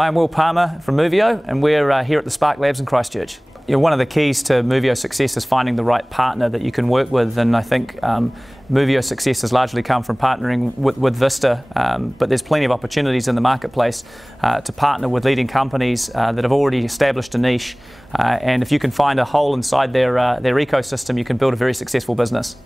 Hi, I'm Will Palmer from Movio, and we're uh, here at the Spark Labs in Christchurch. You know, one of the keys to Movio's success is finding the right partner that you can work with, and I think um, Movio's success has largely come from partnering with, with Vista, um, but there's plenty of opportunities in the marketplace uh, to partner with leading companies uh, that have already established a niche, uh, and if you can find a hole inside their, uh, their ecosystem, you can build a very successful business.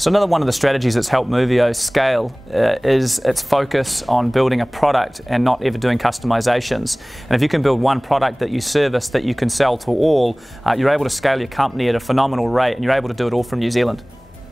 So another one of the strategies that's helped Movio scale uh, is its focus on building a product and not ever doing customizations. And if you can build one product that you service that you can sell to all, uh, you're able to scale your company at a phenomenal rate and you're able to do it all from New Zealand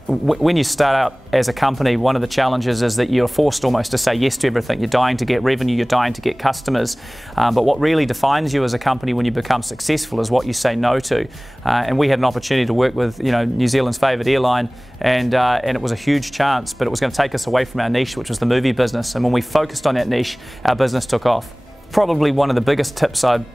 when you start out as a company, one of the challenges is that you're forced almost to say yes to everything. You're dying to get revenue, you're dying to get customers. Um, but what really defines you as a company when you become successful is what you say no to. Uh, and we had an opportunity to work with you know New Zealand's favourite airline, and uh, and it was a huge chance, but it was going to take us away from our niche, which was the movie business. And when we focused on that niche, our business took off. Probably one of the biggest tips I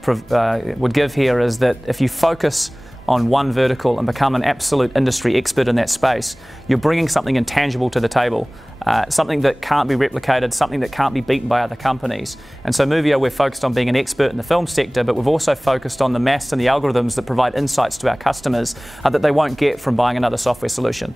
uh, would give here is that if you focus on one vertical and become an absolute industry expert in that space, you're bringing something intangible to the table, uh, something that can't be replicated, something that can't be beaten by other companies. And so Movio, we're focused on being an expert in the film sector, but we've also focused on the maths and the algorithms that provide insights to our customers uh, that they won't get from buying another software solution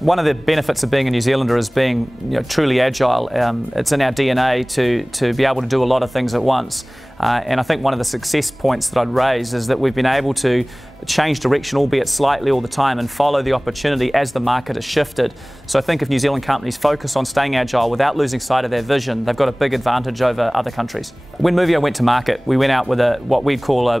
one of the benefits of being a New Zealander is being you know, truly agile. Um, it's in our DNA to, to be able to do a lot of things at once. Uh, and I think one of the success points that I'd raise is that we've been able to change direction, albeit slightly all the time, and follow the opportunity as the market has shifted. So I think if New Zealand companies focus on staying agile without losing sight of their vision, they've got a big advantage over other countries. When Movio went to market, we went out with a, what we'd call a,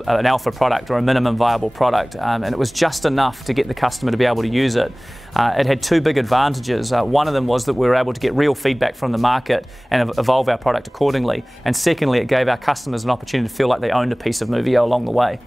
an alpha product or a minimum viable product, um, and it was just enough to get the customer to be able to use it. Uh, it had two big advantages. Uh, one of them was that we were able to get real feedback from the market and evolve our product accordingly. And secondly, it gave our customers an opportunity to feel like they owned a piece of Movio along the way.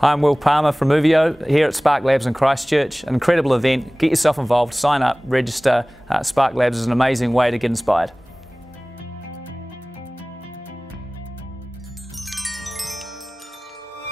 I'm Will Palmer from Movio here at Spark Labs in Christchurch. An incredible event. Get yourself involved, sign up, register. Uh, Spark Labs is an amazing way to get inspired.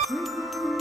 Hmm?